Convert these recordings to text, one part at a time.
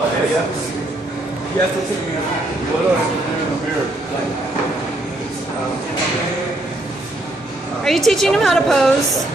Yeah. You there? Are you teaching him how to pose?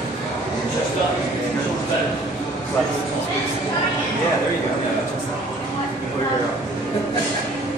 Yeah, there you go. Yeah, just pull your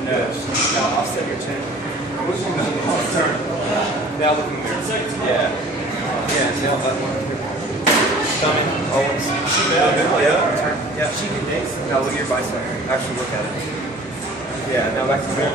no, just, no, offset your chin. Now look in the mirror. Yeah. Yeah, nail that one. In, always. Yeah, yeah. She can dance. Now look at your bicep. Actually look at it. Yeah, now back to the.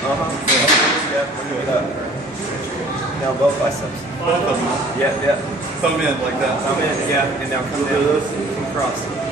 Uh-huh. Yeah, at that. Now both biceps. Both of them. Yeah, yeah. Thumb in like that. Thumb in, yeah, and now come down. Come across.